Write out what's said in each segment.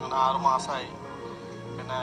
അങ്ങനെ ആറ് മാസമായി പിന്നെ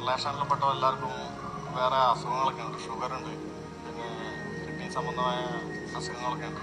റിലേഷനിൽപ്പെട്ട എല്ലാവർക്കും വേറെ അസുഖങ്ങളൊക്കെ ഉണ്ട്. ഷുഗർ ഉണ്ട് പിന്നെ കിഡ്നി സംബന്ധമായ അസുഖങ്ങളൊക്കെ ഉണ്ട്.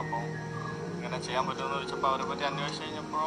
അപ്പം ഇങ്ങനെ ചെയ്യാൻ പറ്റുമെന്ന് ചോദിച്ചപ്പോൾ അവരെ പറ്റി അന്വേഷിച്ച് കഴിഞ്ഞപ്പോൾ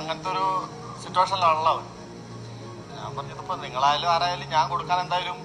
അങ്ങനത്തെ ഒരു സിറ്റുവേഷനിലാണല്ലോ അവർ ഞാൻ പറഞ്ഞതിപ്പോൾ നിങ്ങളായാലും ആരായാലും ഞാൻ കൊടുക്കാൻ എന്തായാലും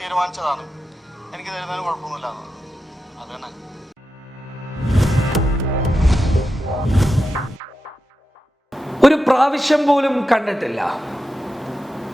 തീരുമാനിച്ചതാണ്. എനിക്ക് തരുന്നതിന് കുഴപ്പമൊന്നുമില്ല അത് തന്നെ. ഒരു പ്രാവശ്യം പോലും കണ്ടിട്ടില്ല.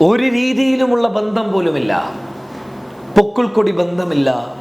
ഒരു രീതിയിലുമുള്ള ബന്ധം പോലുമില്ല. പൊക്കിൾക്കൊടി ബന്ധമില്ല.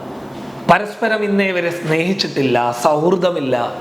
പരസ്പരം ഇന്നേ വരെ സ്നേഹിച്ചിട്ടില്ല. സൗഹൃദമില്ല.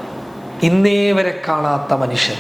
ഇന്നേ വരെ കാണാത്ത മനുഷ്യൻ.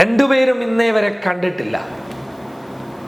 രണ്ടുപേരും ഇന്നേ വരെ കണ്ടിട്ടില്ല.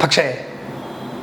പക്ഷേ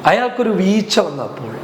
അയാൾക്കൊരു വീഴ്ച വന്നപ്പോൾ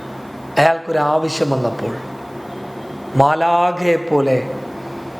അയാൾക്കൊരു ആവശ്യം വന്നപ്പോൾ മാലാഖയെ പോലെ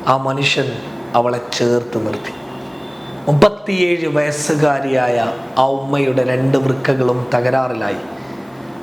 ആ മനുഷ്യൻ അവളെ ചേർത്ത് നിർത്തി. മുപ്പത്തിയേഴ് വയസ്സുകാരിയായ ആ ഉമ്മയുടെ രണ്ട് വൃക്കകളും തകരാറിലായി.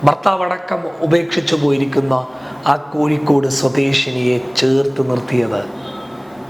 ഭർത്താവ് അടക്കം ഉപേക്ഷിച്ചു പോയിരിക്കുന്ന ആ കോഴിക്കോട് സ്വദേശിനിയെ ചേർത്ത് നിർത്തിയത്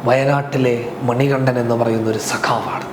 വയനാട്ടിലെ മണികണ്ഠൻ എന്ന് പറയുന്ന ഒരു സഖാവാണ്.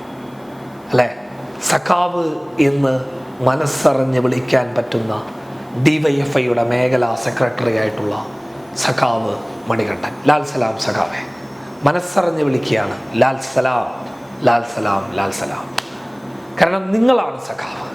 അല്ലേ? സഖാവ് എന്ന് മനസ്സറിഞ്ഞ് വിളിക്കാൻ പറ്റുന്ന ഡിവൈഎഫ്ഐയുടെ മേഖലാ സെക്രട്ടറി ആയിട്ടുള്ള സഖാവ് മണികണ്ഠൻ. ലാൽ സലാം സഖാവെ. മനസ്സറിഞ്ഞ് വിളിക്കുകയാണ്. ലാൽ സലാം. ലാൽ സലാം ലാൽ സലാം. കാരണം നിങ്ങളാണ് സഖാവ്.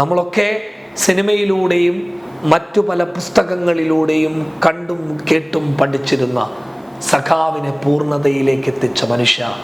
നമ്മളൊക്കെ സിനിമയിലൂടെയും മറ്റു പല പുസ്തകങ്ങളിലൂടെയും കണ്ടും കേട്ടും പഠിച്ചിരുന്ന സഖാവിനെ പൂർണതയിലേക്ക് എത്തിച്ച മനുഷ്യ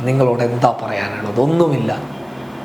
നിങ്ങളോട് എന്താ പറയാനുള്ളത്? ഒന്നുമില്ല.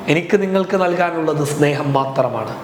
എനിക്ക് നിങ്ങൾക്ക് നൽകാനുള്ളത് സ്നേഹം മാത്രമാണ്.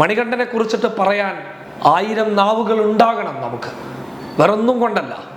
മണികണ്ഠനെ കുറിച്ചിട്ട് പറയാൻ ആയിരം നാവുകൾ ഉണ്ടാകണം നമുക്ക്. വേറൊന്നും കൊണ്ടല്ല.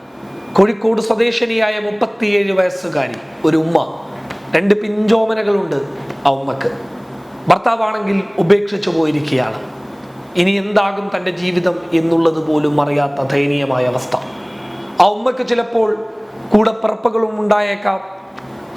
കോഴിക്കോട് സ്വദേശിനിയായ മുപ്പത്തിയേഴ് വയസ്സുകാരി ഒരു ഉമ്മ. രണ്ട് പിഞ്ചോമനകളുണ്ട് ആ ഉമ്മക്ക്. ഭർത്താവാണെങ്കിൽ ഉപേക്ഷിച്ചു പോയിരിക്കുകയാണ്. ഇനി എന്താകും തന്റെ ജീവിതം എന്നുള്ളത് പോലും അറിയാത്ത ദയനീയമായ അവസ്ഥ. ആ ഉമ്മക്ക് ചിലപ്പോൾ കൂടപ്പിറപ്പുകളും ഉണ്ടായേക്കാം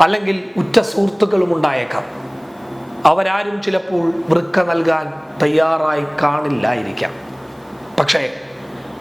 അല്ലെങ്കിൽ ഉറ്റ സുഹൃത്തുക്കളും ഉണ്ടായേക്കാം. അവരാരും ചിലപ്പോൾ വൃക്ക നൽകാൻ തയ്യാറായി കാണില്ലായിരിക്കാം. പക്ഷേ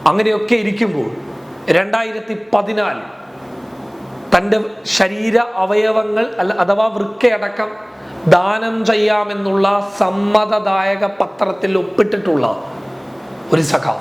അങ്ങനെയൊക്കെ ഇരിക്കുമ്പോൾ രണ്ടായിരത്തി പതിനാല് തന്റെ ശരീര അവയവങ്ങൾ അല്ല അഥവാ വൃക്കയടക്കം ദാനം ചെയ്യാമെന്നുള്ള സമ്മതദായക പത്രത്തിൽ ഒപ്പിട്ടിട്ടുള്ള ഒരു സഖാവ്.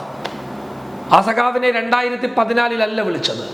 ആ സഖാവിനെ രണ്ടായിരത്തി പതിനാലിലല്ല വിളിച്ചത്.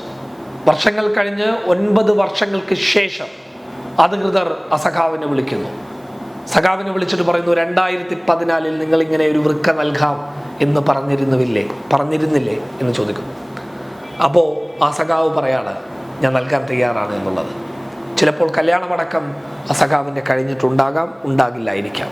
വർഷങ്ങൾ കഴിഞ്ഞ് ഒൻപത് വർഷങ്ങൾക്ക് ശേഷം അധികൃതർ അസഖാവിനെ വിളിക്കുന്നു. സഖാവിനെ വിളിച്ചിട്ട് പറയുന്നു രണ്ടായിരത്തി പതിനാലിൽ നിങ്ങൾ ഇങ്ങനെ ഒരു വൃക്ക നൽകാം എന്ന് പറഞ്ഞിരുന്നുവില്ലേ പറഞ്ഞിരുന്നില്ലേ എന്ന് ചോദിക്കുന്നു. അപ്പോൾ ആ സഖാവ് പറയാണ് ഞാൻ നൽകാൻ തയ്യാറാണ് എന്നുള്ളത്. ചിലപ്പോൾ കല്യാണമടക്കം ആ സഖാവിന്റെ കഴിഞ്ഞിട്ടുണ്ടാകാം ഉണ്ടാകില്ലായിരിക്കാം.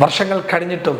വർഷങ്ങൾ കഴിഞ്ഞിട്ടും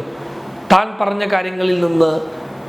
താൻ പറഞ്ഞ കാര്യങ്ങളിൽ നിന്ന്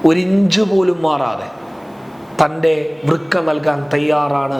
ഒരിഞ്ച് പോലും മാറാതെ തന്റെ വൃക്ക നൽകാൻ തയ്യാറാണ്.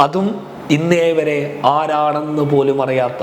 അതും ഇന്നേ വരെ ആരാണെന്ന് പോലും അറിയാത്ത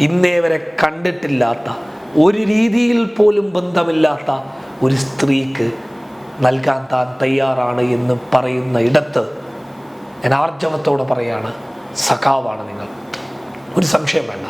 ഇന്നേ വരെ കണ്ടിട്ടില്ലാത്ത ഒരു രീതിയിൽ പോലും ബന്ധമില്ലാത്ത ഒരു സ്ത്രീക്ക് നൽകാൻ താൻ തയ്യാറാണ് എന്ന് പറയുന്ന ഇടത്ത് ഞാൻ ആർജവത്തോടെ പറയാണ് സഖാവാണ് നിങ്ങൾ. ഒരു സംശയം വേണ്ട.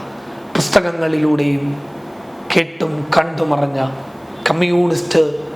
പുസ്തകങ്ങളിലൂടെയും കേട്ടും കണ്ടുമറിഞ്ഞ കമ്മ്യൂണിസ്റ്റ്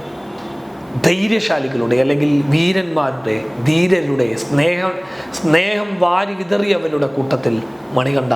ധൈര്യശാലികളുടെ അല്ലെങ്കിൽ വീരന്മാരുടെ ധീരരുടെ സ്നേഹം സ്നേഹം വാരി വിതറിയവരുടെ കൂട്ടത്തിൽ മണികണ്ഠ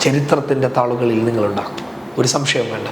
ചരിത്രത്തിന്റെ താളുകളിൽ നിങ്ങളുണ്ടാക്കും. ഒരു സംശയം വേണ്ട.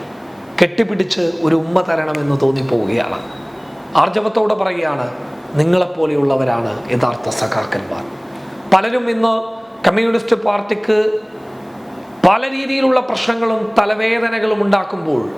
കെട്ടിപ്പിടിച്ച് ഒരു ഉമ്മ തരണമെന്ന് തോന്നിപ്പോവുകയാണ്. ആർജവത്തോടെ പറയുകയാണ് നിങ്ങളെപ്പോലെയുള്ളവരാണ് യഥാർത്ഥ സഖാക്കന്മാർ. പലരും ഇന്ന് കമ്മ്യൂണിസ്റ്റ് പാർട്ടിക്ക് പല രീതിയിലുള്ള പ്രശ്നങ്ങളും തലവേദനകളും ഉണ്ടാക്കുമ്പോൾ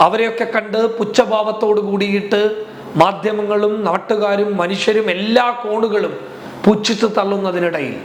അവരെയൊക്കെ കണ്ട് പുച്ഛഭാവത്തോട് കൂടിയിട്ട് മാധ്യമങ്ങളും നാട്ടുകാരും മനുഷ്യരും എല്ലാ കോണുകളും പുച്ഛിച്ച് തള്ളുന്നതിനിടയിൽ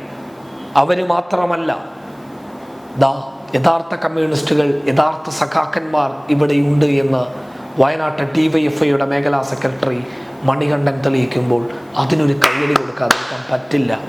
അവർ മാത്രമല്ല ദാ യഥാർത്ഥ കമ്മ്യൂണിസ്റ്റുകൾ യഥാർത്ഥ സഖാക്കന്മാർ ഇവിടെയുണ്ട് എന്ന് വയനാട്ട് ഡി വൈ എഫ് ഐയുടെ മേഖലാ സെക്രട്ടറി മണികണ്ഠൻ തെളിയിക്കുമ്പോൾ അതിനൊരു കയ്യടി കൊടുക്കാതിരിക്കാൻ പറ്റില്ല.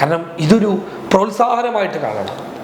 കാരണം ഇതൊരു പ്രോത്സാഹനമായിട്ട് കാണണം.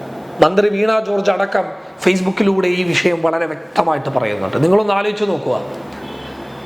മന്ത്രി വീണ ജോർജ് അടക്കം ഫേസ്ബുക്കിലൂടെ ഈ വിഷയം വളരെ വ്യക്തമായിട്ട് പറയുന്നുണ്ട്. നിങ്ങളൊന്ന് ആലോചിച്ച് നോക്കുക.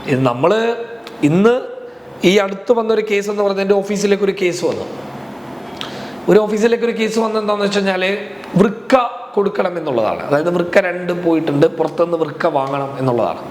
ഇത് നമ്മൾ ഇന്ന് ഈ അടുത്ത് വന്നൊരു കേസ് എന്ന് പറയുന്നത് എന്റെ ഓഫീസിലേക്ക് ഒരു കേസ് വന്നു. ഒരു ഓഫീസിലേക്ക് ഒരു കേസ് വന്നെന്താണെന്ന് വെച്ച് കഴിഞ്ഞാൽ വൃക്ക കൊടുക്കണം എന്നുള്ളതാണ്. അതായത് വൃക്ക രണ്ട് പോയിട്ടുണ്ട് പുറത്തുനിന്ന് വൃക്ക വാങ്ങണം എന്നുള്ളതാണ്.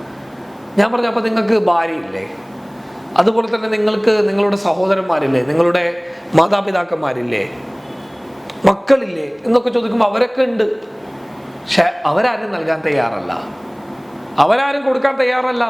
ഞാൻ പറഞ്ഞു അപ്പോൾ നിങ്ങൾക്ക് ഭാര്യയില്ലേ? അതുപോലെ തന്നെ നിങ്ങൾക്ക് നിങ്ങളുടെ സഹോദരന്മാരില്ലേ? നിങ്ങളുടെ മാതാപിതാക്കന്മാരില്ലേ? മക്കളില്ലേ? എന്നൊക്കെ ചോദിക്കുമ്പോൾ അവരൊക്കെ ഉണ്ട്. പക്ഷെ അവരാരും നൽകാൻ തയ്യാറല്ല. അവരാരും കൊടുക്കാൻ തയ്യാറല്ല.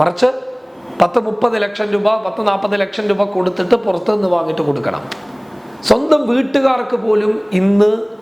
മറിച്ച് പത്ത് മുപ്പത് ലക്ഷം രൂപ പത്ത് നാൽപ്പത് ലക്ഷം രൂപ കൊടുത്തിട്ട് പുറത്തുനിന്ന് വാങ്ങിയിട്ട് കൊടുക്കണം. സ്വന്തം വീട്ടുകാർക്ക് പോലും ഇന്ന്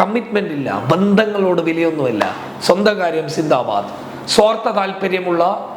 കമ്മിറ്റ്മെന്റ് ഇല്ല ബന്ധങ്ങളോട് വിലയൊന്നുമില്ല. സ്വന്തം കാര്യം സിന്ദാബാദ്. സ്വാർത്ഥ താല്പര്യമുള്ള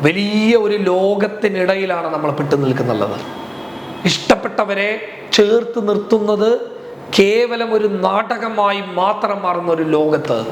വലിയ ഒരു ലോകത്തിനിടയിലാണ് നമ്മൾ പെട്ടു നിൽക്കുന്നുള്ളത് ഇഷ്ടപ്പെട്ടവരെ ചേർത്ത് നിർത്തുന്നത് കേവലം ഒരു നാടകമായി മാത്രം മാറുന്ന ഒരു ലോകത്ത്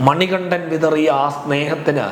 മണികണ്ഠൻ വിതറിയ ആ സ്നേഹത്തിന്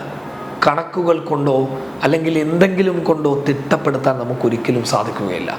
കണക്കുകൾ കൊണ്ടോ അല്ലെങ്കിൽ എന്തെങ്കിലും കൊണ്ടോ തിട്ടപ്പെടുത്താൻ നമുക്കൊരിക്കലും സാധിക്കുകയില്ല.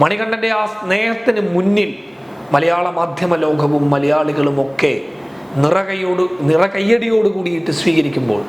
മണികണ്ഠന്റെ ആ സ്നേഹത്തിന് മുന്നിൽ മലയാള മാധ്യമ ലോകവും മലയാളികളും ഒക്കെ നിറകൈയോട് നിറകയ്യടിയോട് കൂടിയിട്ട് സ്വീകരിക്കുമ്പോൾ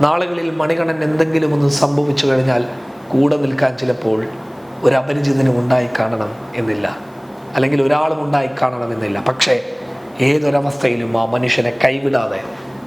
നാളുകളിൽ മണികണൻ എന്തെങ്കിലും ഒന്ന് സംഭവിച്ചു കഴിഞ്ഞാൽ കൂടെ നിൽക്കാൻ ചിലപ്പോൾ ഒരു ഉണ്ടായി കാണണം എന്നില്ല. അല്ലെങ്കിൽ ഒരാളും ഉണ്ടായി കാണണം എന്നില്ല. പക്ഷേ ഏതൊരവസ്ഥയിലും ആ മനുഷ്യനെ കൈവിടാതെ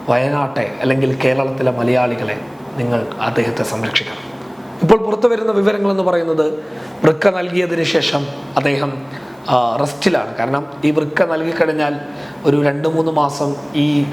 വയനാട്ടെ അല്ലെങ്കിൽ കേരളത്തിലെ മലയാളികളെ നിങ്ങൾ അദ്ദേഹത്തെ സംരക്ഷിക്കണം. ഇപ്പോൾ പുറത്തു വരുന്ന വിവരങ്ങൾ എന്ന് പറയുന്നത് വൃക്ക നൽകിയതിന് ശേഷം അദ്ദേഹം റെസ്റ്റിലാണ്. കാരണം ഈ വൃക്ക നൽകിക്കഴിഞ്ഞാൽ ഒരു രണ്ട് മൂന്ന് മാസം ഈ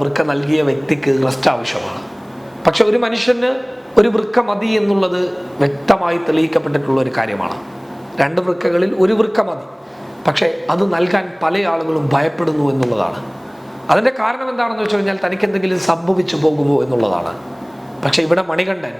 വൃക്ക നൽകിയ വ്യക്തിക്ക് റെസ്റ്റ് ആവശ്യമാണ്. പക്ഷെ ഒരു മനുഷ്യന് ഒരു വൃക്ക മതി എന്നുള്ളത് വ്യക്തമായി തെളിയിക്കപ്പെട്ടിട്ടുള്ള ഒരു കാര്യമാണ്. രണ്ട് വൃക്കകളിൽ ഒരു വൃക്ക മതി. പക്ഷേ അത് നൽകാൻ പല ആളുകളും ഭയപ്പെടുന്നു എന്നുള്ളതാണ്. അതിന്റെ കാരണം എന്താണെന്ന് വെച്ച് കഴിഞ്ഞാൽ തനിക്ക് എന്തെങ്കിലും സംഭവിച്ചു പോകുമോ എന്നുള്ളതാണ്. പക്ഷെ ഇവിടെ മണികണ്ഠൻ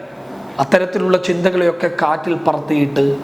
അത്തരത്തിലുള്ള ചിന്തകളെയൊക്കെ കാറ്റിൽ പറത്തിയിട്ട്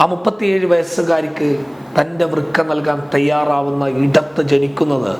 ആ മുപ്പത്തിയേഴ് വയസ്സുകാരിക്ക് തന്റെ വൃക്ക നൽകാൻ തയ്യാറാവുന്ന ഇടത്ത് ജനിക്കുന്നത്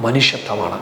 മനുഷ്യത്വമാണ്.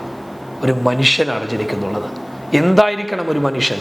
ഒരു മനുഷ്യനാണ് ജനിക്കുന്നുള്ളത്. എന്തായിരിക്കണം ഒരു മനുഷ്യൻ?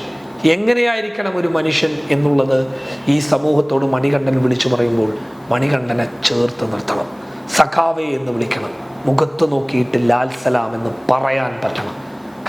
എങ്ങനെയായിരിക്കണം ഒരു മനുഷ്യൻ എന്നുള്ളത് ഈ സമൂഹത്തോട് മണികണ്ഠൻ വിളിച്ചു പറയുമ്പോൾ മണികണ്ഠനെ ചേർത്ത് നിർത്തണം. സഖാവേ എന്ന് വിളിക്കണം. മുഖത്ത് നോക്കിയിട്ട് ലാൽ സലാം എന്ന് പറയാൻ പറ്റണം.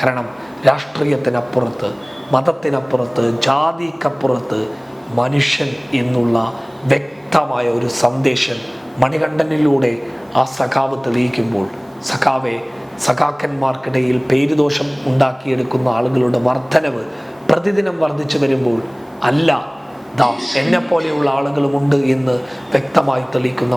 കാരണം രാഷ്ട്രീയത്തിനപ്പുറത്ത് മതത്തിനപ്പുറത്ത് ജാതിക്കപ്പുറത്ത് മനുഷ്യൻ എന്നുള്ള വ്യക്തമായ ഒരു സന്ദേശം മണികണ്ഠനിലൂടെ ആ സഖാവ് തെളിയിക്കുമ്പോൾ സഖാവെ സഖാക്കന്മാർക്കിടയിൽ പേരുദോഷം ഉണ്ടാക്കിയെടുക്കുന്ന ആളുകളുടെ വർധനവ് പ്രതിദിനം വർദ്ധിച്ചു വരുമ്പോൾ അല്ല ദാ എന്നെ പോലെയുള്ള ആളുകളുമുണ്ട് എന്ന് വ്യക്തമായി തെളിയിക്കുന്ന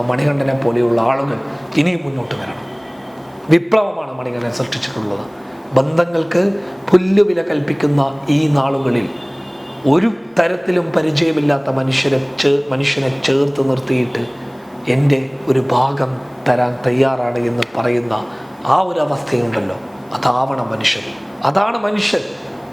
മണികണ്ഠനെ പോലെയുള്ള ആളുകൾ ഇനിയും മുന്നോട്ട് വരണം. വിപ്ലവമാണ് മണികണ്ഠൻ സൃഷ്ടിച്ചിട്ടുള്ളത്. ബന്ധങ്ങൾക്ക് പുല്ലുവില കൽപ്പിക്കുന്ന ഈ നാളുകളിൽ ഒരു തരത്തിലും പരിചയമില്ലാത്ത മനുഷ്യരെ ചേ മനുഷ്യനെ ചേർത്ത് നിർത്തിയിട്ട് എന്റെ ഒരു ഭാഗം തരാൻ തയ്യാറാണ് എന്ന് പറയുന്ന ആ ഒരു അവസ്ഥയുണ്ടല്ലോ. അതാവണം മനുഷ്യൻ അതാണ് മനുഷ്യൻ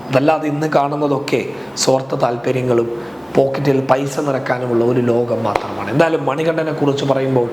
അതല്ലാതെ ഇന്ന് കാണുന്നതൊക്കെ സ്വാർത്ഥ താല്പര്യങ്ങളും പോക്കറ്റിൽ പൈസ നിറക്കാനുമുള്ള ഒരു ലോകം മാത്രമാണ്. എന്തായാലും മണികണ്ഠനെ കുറിച്ച് പറയുമ്പോൾ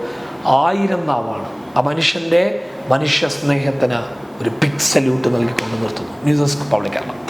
ആയിരം നാവാണ്. ആ മനുഷ്യന്റെ മനുഷ്യ സ്നേഹത്തിന് ഒരു ബിഗ് സല്യൂട്ട് നൽകിക്കൊണ്ട് നിർത്തുന്നു. News desk public Keralam.